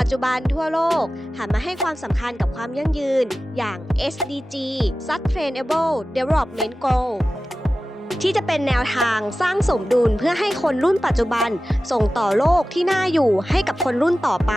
ปัจจุบันทั่วโลก หันมาให้ความสำคัญกับความยั่งยืน อย่าง SDG Sustainable Development Goal ที่จะเป็นแนวทางสร้างสมดุลเพื่อให้คนรุ่นปัจจุบัน ส่งต่อโลกที่น่าอยู่ให้กับคนรุ่นต่อไป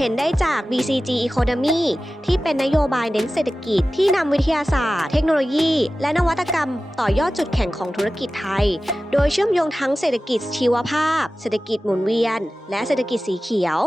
เห็นได้จาก BCG Economy ที่เป็นนโยบายเน้นเศรษฐกิจที่นำวิทยาศาสตร์ เทคโนโลยี และนวัตกรรมต่อยอดจุดแข็งของธุรกิจไทย โดยเชื่อมโยงทั้งเศรษฐกิจชีวภาพ เศรษฐกิจหมุนเวียน และเศรษฐกิจสีเขียว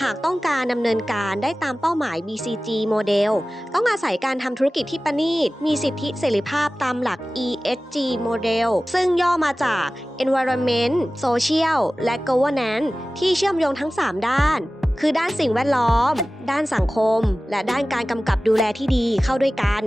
หากต้องการดำเนินการได้ตามเป้าหมาย BCG โมเดลต้องอาศัยการทำธุรกิจที่ประณีต มีสิทธิเสรีภาพตามหลัก ESG โมเดลซึ่งย่อมาจาก Environment Social และ Governance ที่เชื่อมโยงทั้ง 3 ด้าน คือด้านสิ่งแวดล้อม ด้านสังคม และด้านการกำกับดูแลที่ดีเข้าด้วยกัน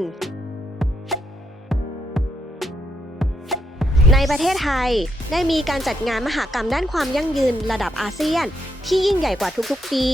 ประเทศไทย ได้มีการจัดงานมหกรรมด้านความยั่งยืนระดับอาเซียน ที่ยิ่งใหญ่กว่าทุกๆปี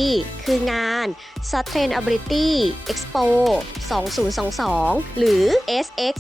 คืองาน Sustainability Expo 2022 หรือ SX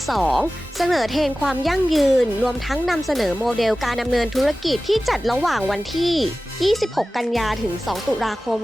2022 เสนอเทรนความยั่งยืน รวมทั้งนำเสนอโมเดลการดำเนินธุรกิจที่จัดระหว่างวันที่ 26 กันยาถึง 2 ตุลาคม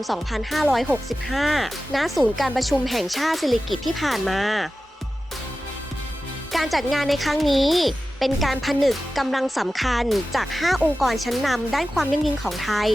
2565 ณ ศูนย์การประชุมแห่งชาติสิริกิติ์ที่ผ่านมา การจัดงานในครั้งนี้ เป็นการผนึกกำลังสำคัญจาก 5 องค์กรชั้นนำด้านความยั่งยืนของไทย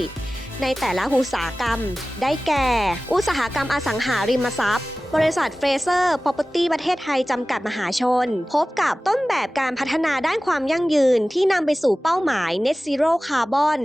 ในแต่ละอุตสาหกรรม ได้แก่ อุตสาหกรรมอสังหาริมทรัพย์ บริษัทเฟรเซอร์ Property ประเทศไทย จำกัดมหาชน พบกับต้นแบบการพัฒนาด้านความยั่งยืนที่นำไปสู่เป้าหมาย Net Zero Carbon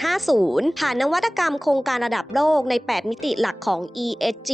2050 ผ่านนวัตกรรมโครงการระดับโลกใน 8 มิติหลักของ ESG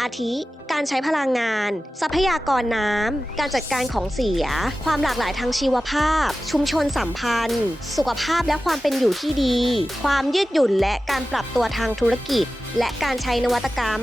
อาทิ การใช้พลังงาน ทรัพยากรน้ำ การจัดการของเสีย ความหลากหลายทางชีวภาพ ชุมชนสัมพันธ์ สุขภาพและความเป็นอยู่ที่ดี ความยืดหยุ่นและการปรับตัวทางธุรกิจ และการใช้นวัตกรรม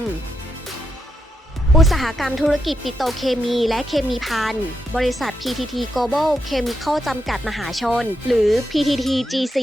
อุตสาหกรรมธุรกิจปิโตรเคมีและเคมีภัณฑ์บริษัท PTT Global Chemical จำกัดมหาชน หรือ PTT GC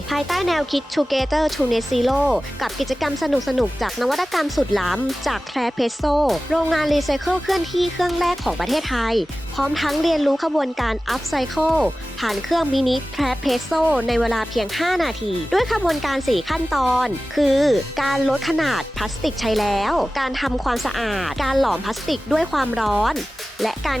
ภายใต้แนวคิด Together to Net Zero กับกิจกรรมสนุกๆจากนวัตกรรมสุดล้ำ จากแคลเพโซโรงงานรีไซเคิลเคลื่อนที่เครื่องแรกของประเทศไทย พร้อมทั้งเรียนรู้ขบวนการ Up Cycle ผ่านเครื่องมินิแทรเพโซในเวลาเพียง 5 นาที ด้วยขบวนการ 4 ขั้นตอน คือ การลดขนาดพลาสติกใช้แล้ว การทำความสะอาด การหลอมพลาสติกด้วยความร้อน และการ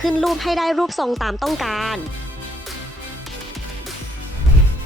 ขึ้นรูปให้ได้รูปทรงตามต้องการ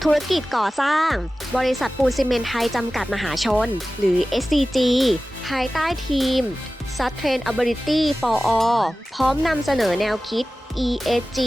ธุรกิจก่อสร้าง บริษัทปูนซีเมนต์ไทยจำกัดมหาชน หรือ SCG ภายใต้ทีม Sustainability for All พร้อมนำเสนอแนวคิด ESG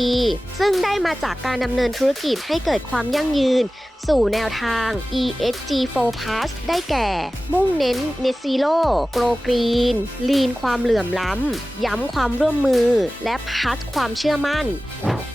ซึ่งได้มาจากการดำเนินธุรกิจให้เกิดความยั่งยืน สู่แนวทาง ESG 4 Plus ได้แก่ มุ่งเน้น Net Zero Grow Green Lean ความเหลื่อมล้ำ ย้ำความร่วมมือ และพัฒความเชื่อมั่น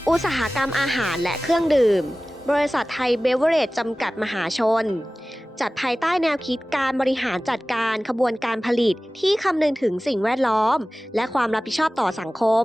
อุตสาหกรรมอาหารและเครื่องดื่ม บริษัทไทยเบเวอเรจจำกัดมหาชน จัดภายใต้แนวคิดการบริหารจัดการขบวนการผลิตที่คำนึงถึงสิ่งแวดล้อม และความรับผิดชอบต่อสังคม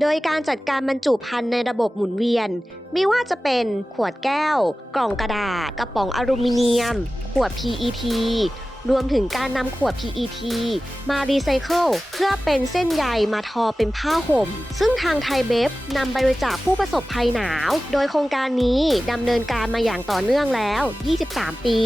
โดยการจัดการบรรจุภัณฑ์ในระบบหมุนเวียน ไม่ว่าจะเป็นขวดแก้ว กล่องกระดาษ กระป๋องอลูมิเนียม ขวด PET รวมถึงการนำขวด PET มารีไซเคิลเพื่อเป็นเส้นใยมาทอเป็นผ้าห่ม ซึ่งทางไทยเบฟนำไปบริจาคผู้ประสบภัยหนาว โดยโครงการนี้ดำเนินการมาอย่างต่อเนื่องแล้ว 23 ปี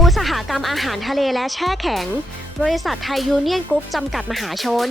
อุตสาหกรรมอาหารทะเลและแช่แข็ง บริษัทไทยยูเนียนกรุ๊ปจำกัดมหาชน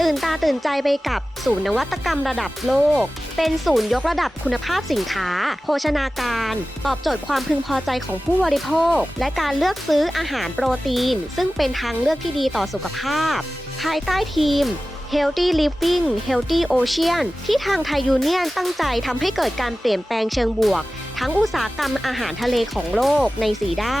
ตื่นตาตื่นใจไปกับศูนย์นวัตกรรมระดับโลก เป็นศูนย์ยกระดับคุณภาพสินค้า โภชนาการ ตอบโจทย์ความพึงพอใจของผู้บริโภค และการเลือกซื้ออาหารโปรตีน ซึ่งเป็นทางเลือกที่ดีต่อสุขภาพ ภายใต้ทีม Healthy Living Healthy Ocean ที่ทางไทยยูเนียนตั้งใจทำให้เกิดการเปลี่ยนแปลงเชิงบวก ทั้งอุตสาหกรรมอาหารทะเลของโลกใน 4 ด้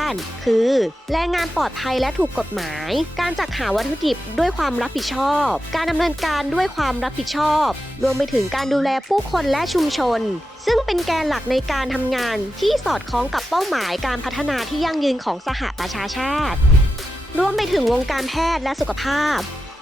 าน คือ แรงงานปลอดภัยและถูกกฎหมาย การจัดหาวัตถุดิบด้วยความรับผิดชอบ การดำเนินการด้วยความรับผิดชอบ รวมไปถึงการดูแลผู้คนและชุมชน ซึ่งเป็นแกนหลักในการทำงานที่สอดคล้องกับเป้าหมายการพัฒนาที่ยั่งยืนของสหประชาชาติรวมไปถึงวงการแพทย์และสุขภาพ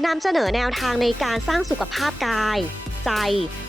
นำเสนอแนวทางในการสร้างสุขภาพกาย ใจ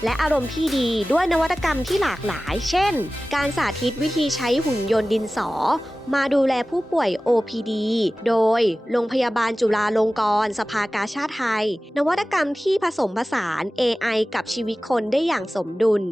และอารมณ์ที่ดีด้วยนวัตกรรมที่หลากหลาย เช่น การสาธิตวิธีใช้หุ่นยนต์ดินสอ มาดูแลผู้ป่วย OPD โดยโรงพยาบาลจุฬาลงกรณ์สภากาชาติไทย นวัตกรรมที่ผสมผสาน AI กับชีวิตคนได้อย่างสมดุล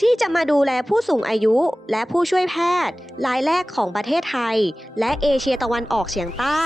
ที่จะมาดูแลผู้สูงอายุและผู้ช่วยแพทย์รายแรกของประเทศไทย และเอเชียตะวันออกเฉียงใต้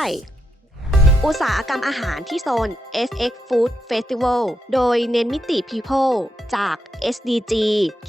อุตสาหกรรมอาหารที่โซน SX Food Festival โดยเน้นมิติ People จาก SDG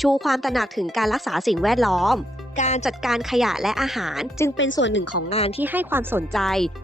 ชูความตระหนักถึงการรักษาสิ่งแวดล้อม การจัดการขยะและอาหารจึงเป็นส่วนหนึ่งของงานที่ให้ความสนใจ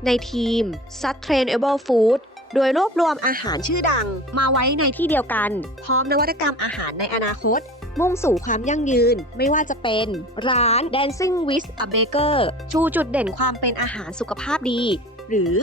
ในทีม Sustainable Food โดยรวบรวมอาหารชื่อดังมาไว้ในที่เดียวกัน พร้อมนวัตกรรมอาหารในอนาคต มุ่งสู่ความยั่งยืน ไม่ว่าจะเป็นร้าน Dancing with a Baker ชูจุดเด่นความเป็นอาหารสุขภาพดี หรือ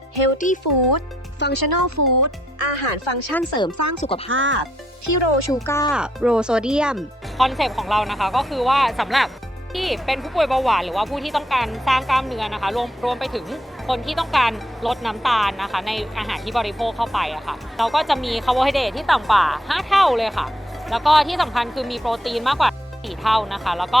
Healthy Food Functional Food อาหารฟังก์ชันเสริมสร้างสุขภาพ ที่โรชูการ์โรโซเดียม คอนเซปต์ของเรานะคะก็คือว่าสำหรับที่เป็นผู้ป่วยเบาหวานหรือว่าผู้ที่ต้องการสร้างกล้ามเนื้อนะคะ รวมรวมไปถึงคนที่ต้องการลดน้ำตาลนะคะ ในอาหารที่บริโภคเข้าไปอะค่ะ เราก็จะมีคาร์โบไฮเดรตที่ต่ำกว่า 5 เท่าเลยค่ะ แล้วก็ที่สำคัญคือมีโปรตีนมากกว่า 4 เท่านะคะ แล้วก็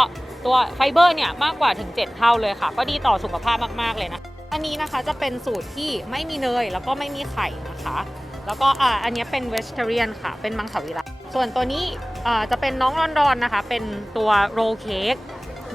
ตัวไฟเบอร์เนี่ยมากกว่าถึง 7 เท่าเลยค่ะ ก็ดีต่อสุขภาพมาก ๆ เลยนะ อันนี้นะคะจะเป็นสูตรที่ไม่มีเนยแล้วก็ไม่มีไข่นะคะ แล้วก็อ่าอันนี้เป็นเวสเทเรียนค่ะ เป็นมังสวิรัตส่วนตัวนี้อ่าจะเป็นน้องรอนๆนะคะ เป็นตัวโรลเค้ก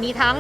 มีทั้ง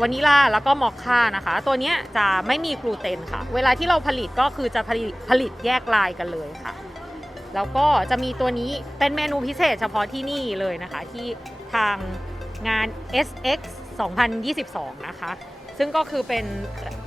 วานิลาแล้วก็มอคค่านะคะ ตัวนี้จะไม่มีกลูเตนค่ะ เวลาที่เราผลิตก็คือจะผลิตผลิตแยกลายกันเลยค่ะ แล้วก็จะมีตัวนี้เป็นเมนูพิเศษเฉพาะที่นี่เลยนะคะ ที่ทางงาน SX 2022 นะคะ ซึ่งก็คือเป็น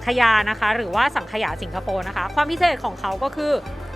ขยานะคะ หรือว่าสังขยาสิงคโปร์นะคะ ความพิเศษของเขาก็คือ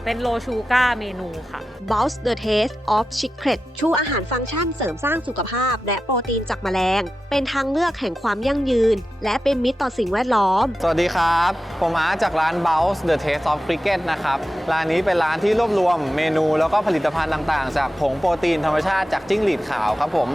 เป็นโลชูก้าเมนูค่ะ b o u s the Taste of Secret ชูอาหารฟังก์ชันเสริมสร้างสุขภาพ และโปรตีนจากแมลง เป็นทางเลือกแห่งความยั่งยืน และเป็นมิตรต่อสิ่งแวดล้อม สวัสดีครับ ผมอาร์ตจากร้าน Bounce The Taste of Cricket นะครับ ร้านนี้เป็นร้านที่รวบรวมเมนูแล้วก็ผลิตภัณฑ์ต่างๆ จากผงโปรตีนธรรมชาติจากจิ้งหรีดขาวครับผม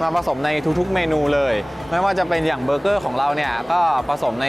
มาผสมในทุกๆเมนูเลย ไม่ว่าจะเป็นอย่างเบอร์เกอร์ของเราเนี่ยก็ผสมใน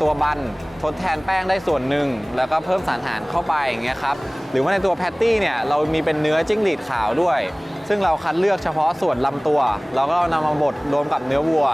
ตัวบันทดแทนแป้งได้ส่วนหนึ่ง แล้วก็เพิ่มสารอาหารเข้าไปอย่างเงี้ยครับหรือว่าในตัวแพตตี้เนี่ยเรามีเป็นเนื้อจิ้งหรีดขาวด้วย ซึ่งเราคัดเลือกเฉพาะส่วนลำตัว แล้วก็นำมาบดรวมกับเนื้อวัว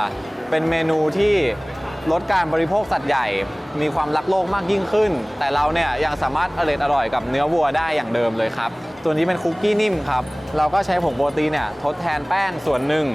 เป็นเมนูที่ลดการบริโภคสัตว์ใหญ่ มีความรักโลกมากยิ่งขึ้น แต่เราเนี่ยยังสามารถอร่อยอร่อยกับเนื้อวัวได้อย่างเดิมเลยครับ ตัวนี้เป็นคุกกี้นิ่มครับ เราก็ใช้ผงโปรตีนเนี่ยทดแทนแป้งส่วนหนึ่ง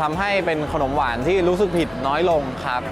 ทำให้เป็นขนมหวานที่รู้สึกผิดน้อยลงครับ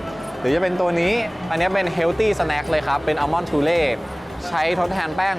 หรือจะเป็นตัวนี้ อันนี้เป็นเฮลตี้สแน็คเลยครับ เป็นอัลมอนด์ทูเล่ใช้ทดแทนแป้ง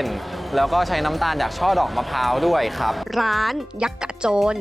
100%แล้วก็ใช้น้ำตาลจากช่อดอกมะพร้าวด้วยครับ ร้านยักษ์กะโจน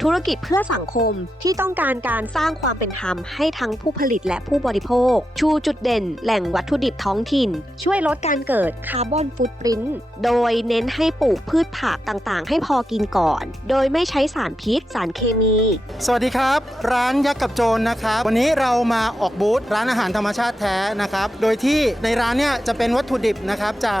ธุรกิจเพื่อสังคมที่ต้องการการสร้างความเป็นธรรมให้ทั้งผู้ผลิตและผู้บริโภค ชูจุดเด่น แหล่งวัตถุดิบท้องถิ่น ช่วยลดการเกิดคาร์บอนฟุตปรินต์โดยเน้นให้ปลูกพืชผักต่างๆ ให้พอกินก่อน โดยไม่ใช้สารพิษ สารเคมี สวัสดีครับ ร้านยักษ์กับโจรนะครับ วันนี้เรามาออกบูธร้านอาหารธรรมชาติแท้นะครับ โดยที่ในร้านเนี่ยจะเป็นวัตถุดิบนะครับจาก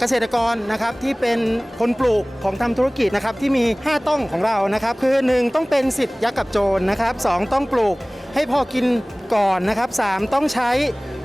เกษตรกรนะครับที่เป็นคนปลูกของทำธุรกิจนะครับที่มี 5 ต้องของเรานะครับคือ 1 ต้องเป็น็นสิทธิ์ยักษ์กับโจรนะครับสองต้องปลูกให้พอกินก่อนนะครับสามต้องใช้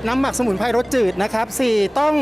น้ำหมักสมุนไพรรสจืดนะครับสี่ต้อง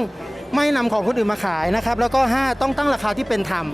ไม่นำของคนอื่นมาขายนะครับ แล้วก็ 5 ต้องตั้งราคาที่เป็นธรรม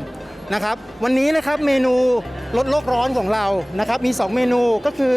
นะครับ วันนี้นะครับเมนูลดโลกร้อนของเรานะครับ มี 2 เมนูก็คือ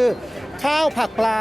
ข้าวผักปลา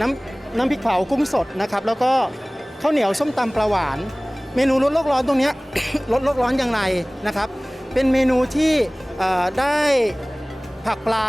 น้ำน้ำพริกเผากุ้งสดนะครับ แล้วก็ข้าวเหนียวส้มตำปลาหวาน เมนูลดโลกร้อนตรงนี้ลดโลกร้อนอย่างไรนะครับ เป็นเมนูที่ได้ ผักปลา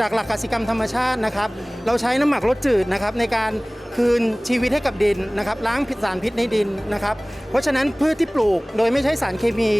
จากหลักกสิกรรมธรรมชาตินะครับ เราใช้น้ำหมักรสจืดนะครับในการคืนชีวิตให้กับดินนะครับ ล้างพิษสารพิษในดินนะครับ เพราะฉะนั้นพืชที่ปลูกโดยไม่ใช้สารเคมี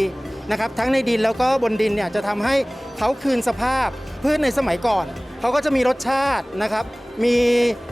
นะครับ ทั้งในดินแล้วก็บนดินเนี่ยจะทำให้เขาคืนสภาพพืชในสมัยก่อนเขาก็จะมีรสชาตินะครับ มี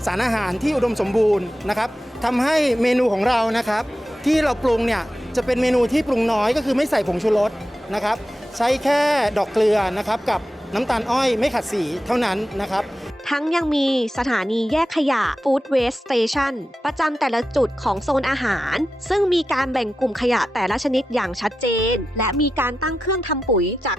สารอาหารที่อุดมสมบูรณ์นะครับทำให้เมนูของเรานะครับ ที่เราปรุงเนี่ยจะเป็นเมนูที่ปรุงน้อยก็คือไม่ใส่ผงชูรสนะครับ ใช้แค่ดอกเกลือนะครับกับ น้ำตาลอ้อยไม่ขัดสีเท่านั้นนะครับทั้งยังมีสถานีแยกขยะ Food Waste Station ประจำแต่ละจุดของโซนอาหาร ซึ่งมีการแบ่งกลุ่มขยะแต่ละชนิดอย่างชัดเจน และมีการตั้งเครื่องทำปุ๋ยจาก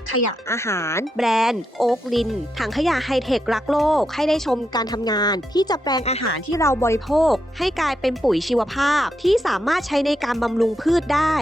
ขยะอาหาร แบรนด์โอ๊กลินถังขยะไฮเทครักโลก ให้ได้ชมการทำงาน ที่จะแปลงอาหารที่เราบริโภค ให้กลายเป็นปุ๋ยชีวภาพที่สามารถใช้ในการบำรุงพืชได้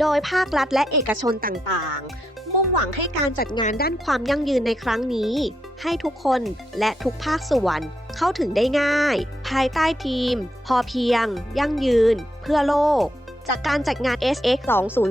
โดยภาครัฐและเอกชนต่างๆ มุ่งหวังให้การจัดงานด้านความยั่งยืนในครั้งนี้ ให้ทุกคนและทุกภาคส่วนเข้าถึงได้ง่าย ภายใต้ทีม พอเพียง ยั่งยืน เพื่อโลกจากการจัดงาน SX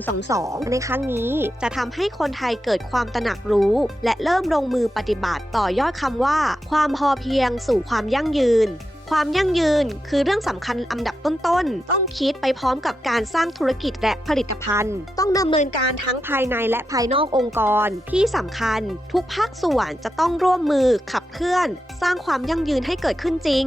2022 ในครั้งนี้จะทำให้คนไทยเกิดความตระหนักรู้ และเริ่มลงมือปฏิบัติต่อยอดคำว่า ความพอเพียงสู่ความยั่งยืน ความยั่งยืนคือเรื่องสำคัญอันดับต้นๆ ต้องคิดไปพร้อมกับการสร้างธุรกิจและผลิตภัณฑ์ ต้องดำเนินการทั้งภายในและภายนอกองค์กร ที่สำคัญ ทุกภาคส่วนจะต้องร่วมมือขับเคลื่อน สร้างความยั่งยืนให้เกิดขึ้นจริง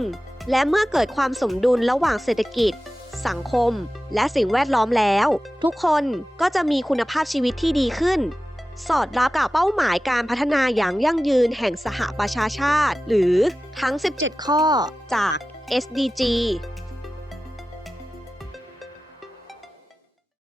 และเมื่อเกิดความสมดุลระหว่างเศรษฐกิจ สังคม และสิ่งแวดล้อมแล้ว ทุกคนก็จะมีคุณภาพชีวิตที่ดีขึ้น สอดรับกับเป้าหมายการพัฒนาอย่างยั่งยืนแห่งสหประชาชาติ หรือทั้ง 17 ข้อจาก SDG